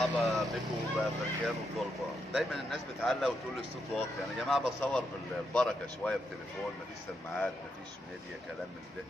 مرحبا بكم بافريكانو طلبه دايما الناس بتعلق وتقول لي الصوت واطي أنا يا جماعة بصور بالبركة شوية بتليفون مفيش سماعات مفيش ميديا كلام من ده.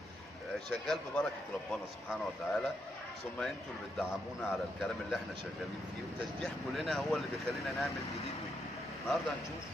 آه، شغال ببركة ربنا سبحانه وتعالى. ثم أنتوا اللي بتدعمونا على الكلام اللي إحنا شغالين فيه. والتشجيع كلنا هو اللي بيخلينا نعمل جديد وجديد. النهارده هنشوف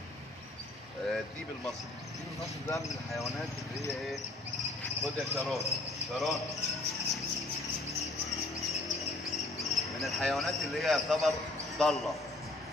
آه، الديب المصري. الديب المصري ده من الحيوانات اللي هي إيه؟ خد يا شارون. شارون. من الحيوانات اللي هي يعتبر ضالة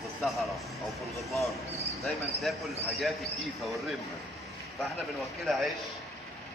في الصحراء أو في الغربان دايما تاكل الحاجات الجيفة والرمة فإحنا بنوكلها عيش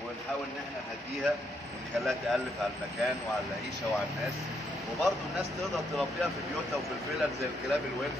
ونحاول إن إحنا نهديها ونخليها تألف على المكان وعلى العيشة وعلى الناس. وبرضه الناس تقدر تربيها في بيوتها وفي الفلل زي الكلاب الولف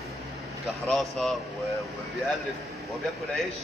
كحراسة و- وبيألف. وبياكل عيش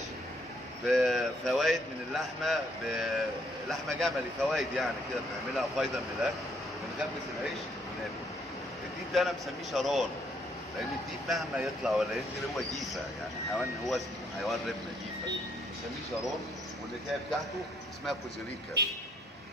بفوائد من اللحمة بلحمة جملي فوائد يعني كده بنعملها فايدة من الأكل بنغمس العيش وناكل. الديب ده أنا مسميه شران لأن الديب مهما يطلع ولا ينزل هو جيفة يعني حيوان هو اسمه حيوان رمه جيفة مسميه شران والنتايه بتاعته اسمها كوزوليكا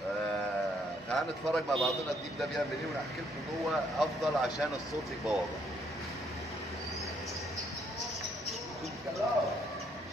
آه نتفرج مع بعضنا الديب ده بيعمل إيه ونحكي لكم جوه أفضل عشان الصوت يبقى واضح.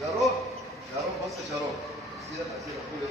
شارون شارون بص يا شارون اخويا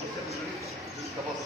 بص يا بص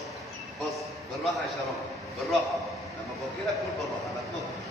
بص بالراحة يا شارون بالراحة. لما قول بالراحه ما تنطش.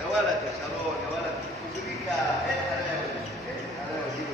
يا ولد يا شارون يا ولد كوزوليكا إيه الحلاوه دي؟ إيه الحلاوة دي؟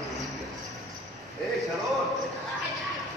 إيه شارون؟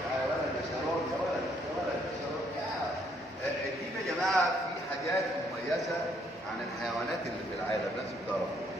يا ولد يا شارون يا ولد يا ولد يا شارون يا الديب يا جماعة في حاجات مميزة عن الحيوانات اللي في العالم لازم تعرفوها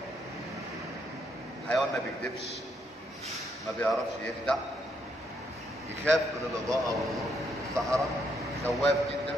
حيوان ما بيكذبش ما بيعرفش يخدع يخاف من الإضاءة والنور في الصحراء خواف جدا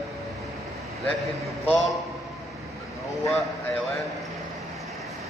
لكن يقال إن هو حيوان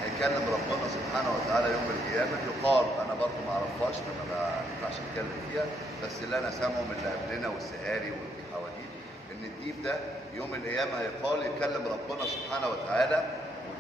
هيكلم ربنا سبحانه وتعالى يوم القيامة. يقال أنا برضه ما أعرفهاش فانا ما ينفعش أتكلم فيها بس اللي أنا سامعه من اللي قبلنا والسهاري والحواديت إن الديب ده يوم القيامة هيقال يكلم ربنا سبحانه وتعالى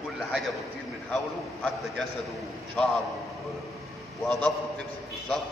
وكل حاجة بتطير من حوله حتى جسده وشعره و- واظافره بتمسك في الصخر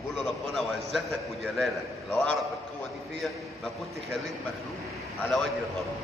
يقول له ربنا وعزتك وجلالك. لو أعرف القوة دي فيا ما كنت خليت مخلوق على وجه الأرض.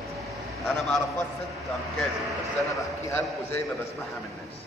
أنا ما أعرفهاش صدق ام كاذب. بس أنا بحكيها لكم زي ما بسمعها من الناس.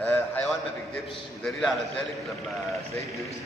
آه، حيوان ما بيكذبش. ودليل على ذلك لما سيدنا يوسف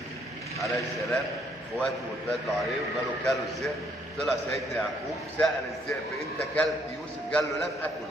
عليه السلام إخواته واتبادلوا عليه وقالوا كلوا الذئب. طلع سيدنا يعقوب سأل الذئب أنت كلت؟ يوسف قال له لم أكله.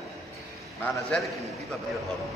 معنى ذلك إن دي مبنية الأرض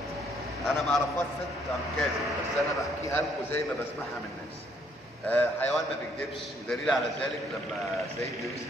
أنا ما اعرفهاش صدق ام كاذب بس أنا بحكيها لكم زي ما بسمعها من الناس آه، حيوان ما بيكذبش ودليل على ذلك لما سيدنا يوسف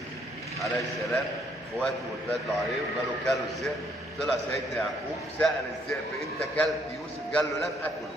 عليه السلام إخواته واتبادلوا عليه وقالوا كلوا الذئب طلع سيدنا يعقوب سأل الذئب أنت كلت؟ يوسف قال له لم اكله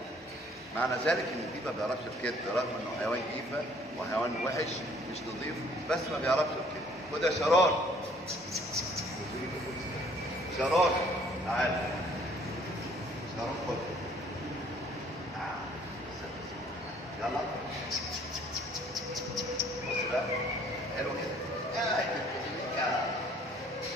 معنى ذلك إن الديب ما بيعرفش الكذب رغم إنه حيوان جيفة وحيوان وحش مش نظيف بس ما بيعرفش الكذب. يا شرار. شرار. تعال شرار خد آه. يلا بص بقى حلو كده يا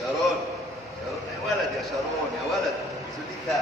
شارون شارون يا ولد يا شارون يا ولد. زوليكا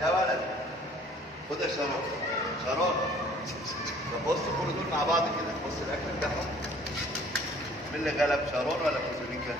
يا ولد. خد يا شارون. شارون. بص كل دول مع بعض كده. بص الأكل بتاعهم. مين اللي غلب شارون ولا كوزوليكا؟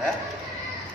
ها؟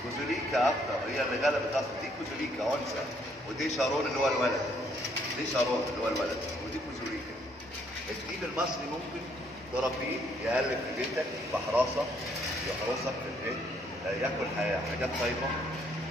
كوزوليكا أكتر. هي اللي غلبت أصلا دي كوزوليكا انثى ودي شارون اللي هو الولد. دي شارون اللي هو الولد. ودي كوزوليكا. الديب المصري ممكن تربيه يقلب في بيتك بحراسة. يحرسك في البيت آه، ياكل حاجات طيبة.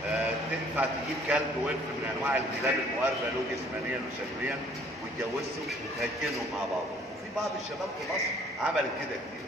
آه، تنفع تجيب كلب ولف من أنواع الكلاب المقاربة له جسمانيا وشكليا وتجوزه وتهجنهم مع بعض وفي بعض الشباب في مصر عملت كده كتير.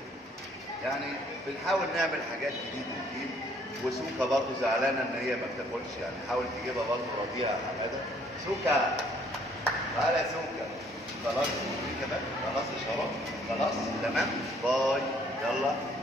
يعني بنحاول نعمل حاجات جديد ونجيب وسوكا برضه زعلانة إن هي ما بتاكلش. يعني حاول تجيبها برضه راضيها يا حمادة. سوكا! تعالى يا سوكا. خلاص كمان؟ خلاص يا خلاص تمام؟ باي. يلا.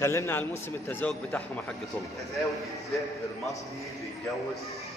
كلمنا عن موسم التزاوج بتاعهم يا حاج طلبه تزاوج الذئب المصري بيتجوز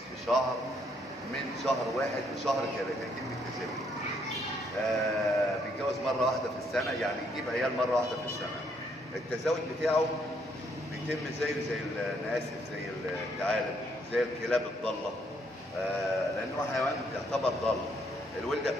في شهر من شهر واحد لشهر ثلاثة كلمة تزاوج آه بيتجوز مرة واحدة في السنة يعني يجيب عيال مرة واحدة في السنة. التزاوج بتاعه بيتم زيه زي الناسف زي الثعالب زي الكلاب الضالة. آه لأنه حيوان يعتبر ضال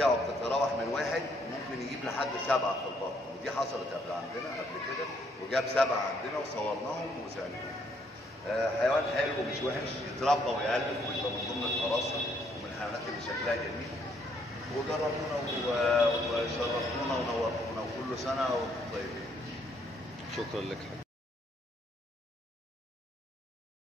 بتاعه بتتراوح من واحد ممكن يجيب لحد سبعة في البطن. ودي حصلت قبل عندنا قبل كده وجاب سبعة عندنا وصورناهم وزعناهم آه، حيوان حلو ومش وحش يتربى ويقلب ويبقى من ضمن الفراسه ومن الحيوانات اللي شكلها جميل. وجربونا و- وشرفتونا ونورتونا وكل سنة وأنتم طيبين. شكرا لك. حاج